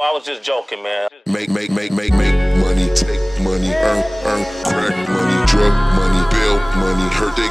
I was just joking, man. Make, make, make, make, make money, take money, earn, earn, crack money, drug money,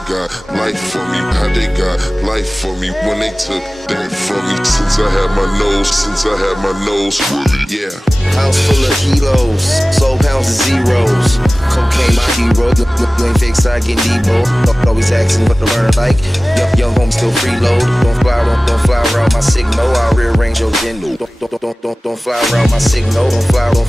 got life for me, how they got life for me when they took that from me. Since I had my nose, since I had my nose fully, yeah. House full of kilos, soul pounds of zeros. Cocaine, my hero. You, ain't fake side getting Debo. Always asking what to learn like. Young, young home still freeload. Don't fly, don't, don't fly around my signal. I'll rearrange your gendo. Don't, don't, don't, don't, don't fly around my signal. Don't fly, don't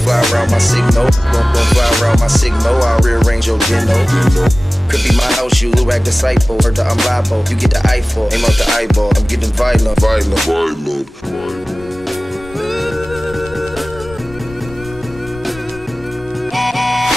fly around my signal. Don't, don't fly around my signal. I'll rearrange your gendo. Could be my house, you like disciple. Heard that I'm liable. You get the eyeball, aim out the eyeball. I'm getting violent, violent, Violent.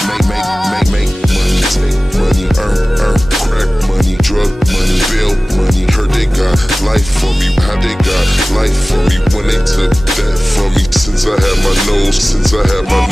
Make, make, make, make money, take money, earn, earn, crack money, drug money, bail money. Heard they got life for me, how they got life for me when they took that from me. Since I had my nose, since I had my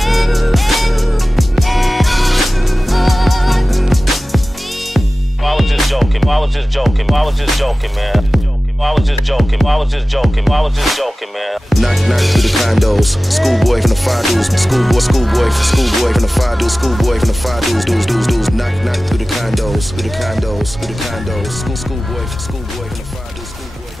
joking. I was just joking, man. I was just joking. I was just joking. I was just joking, man. Knock, knock through the condos. Schoolboy from the five dudes. Schoolboy, schoolboy, schoolboy from the five dudes. Schoolboy from the five dudes, dudes, dudes, dudes. Knock, knock through the condos. Through the condos. Through the condos. School, schoolboy, schoolboy from the five dudes. Schoolboy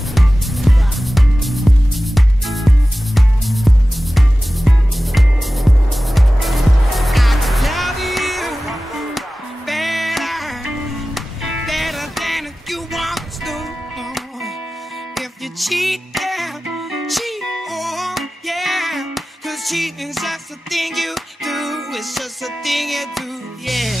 Cheat, yeah, cheat, oh yeah. 'Cause cheating's just a thing you do. It's just a thing you do, yeah.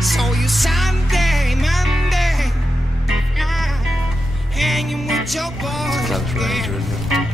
So you Sunday, Monday, ah, hanging with your boy. yeah.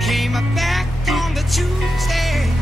Came back on the Tuesday.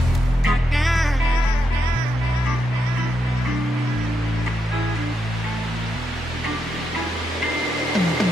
Mm-hmm.